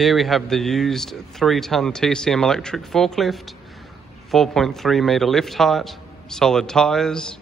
Here we have the used 3 ton TCM electric forklift, 4.3 meter lift height, solid tyres,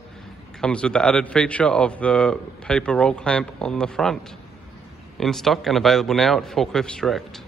comes with the added feature of the paper roll clamp on the front. In stock and available now at Forklifts Direct.